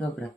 Dobra.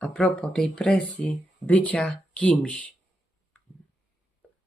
A propos tej presji bycia kimś.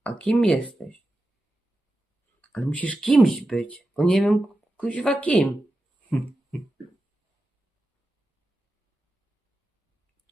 A kim jesteś? Ale musisz kimś być, bo nie wiem, kuźwa kim.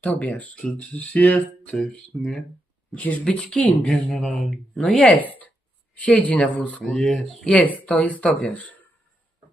Tobiasz, Przecież jesteś, nie? musisz być kimś. Generalnie. No jest. Siedzi na wózku. Jest. Jest, to jest Tobiasz.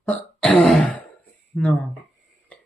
No.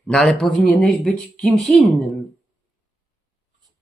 No ale powinieneś być kimś innym.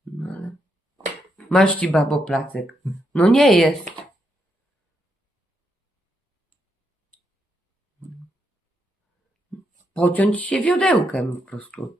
No ale... Masz ci babo placek. No nie jest. Pociąć się wiodełkiem po prostu.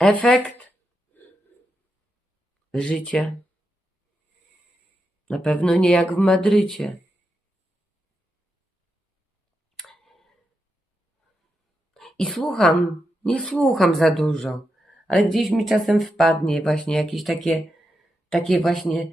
Efekt? Życie. Na pewno nie jak w Madrycie. I słucham, nie słucham za dużo, ale gdzieś mi czasem wpadnie właśnie jakieś takie, takie właśnie,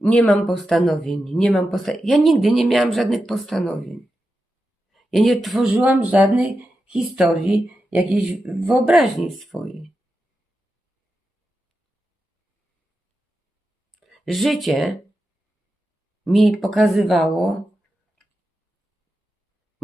nie mam postanowień, nie mam posta Ja nigdy nie miałam żadnych postanowień. Ja nie tworzyłam żadnej historii, jakiejś wyobraźni swojej. Życie mi pokazywało,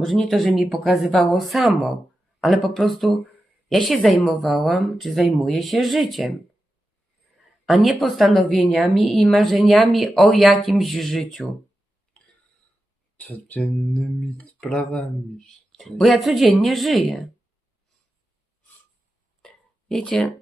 może nie to, że mi pokazywało samo, ale po prostu ja się zajmowałam, czy zajmuję się życiem, a nie postanowieniami i marzeniami o jakimś życiu. Codziennymi sprawami. Bo ja codziennie żyję. Wiecie,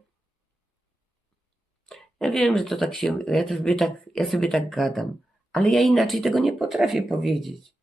ja wiem, że to tak się, ja sobie tak, ja sobie tak gadam, ale ja inaczej tego nie potrafię powiedzieć.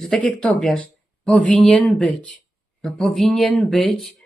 Że tak jak Tobiasz, powinien być. No powinien być,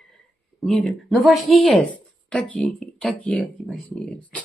nie wiem, no właśnie jest. Taki, taki jaki właśnie jest.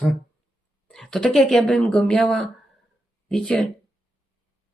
To tak jak ja bym go miała, wiecie,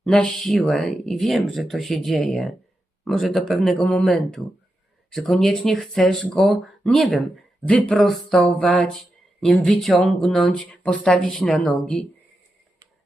na siłę i wiem, że to się dzieje, może do pewnego momentu, że koniecznie chcesz go, nie wiem, wyprostować, nie wiem, wyciągnąć, postawić na nogi,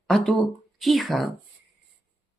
a tu kicha.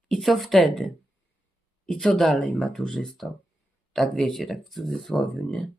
I co wtedy? I co dalej, maturzysto? Tak wiecie, tak w cudzysłowie, nie?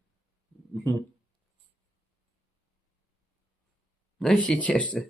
No i się cieszę.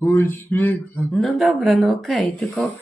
Uśmiecham. No dobra, no okej, tylko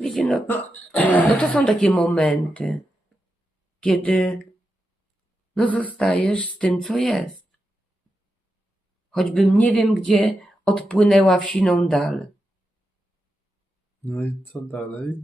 wiecie, no, no to są takie momenty, kiedy no zostajesz z tym, co jest. Choćbym nie wiem gdzie odpłynęła w siną dal. No i co dalej?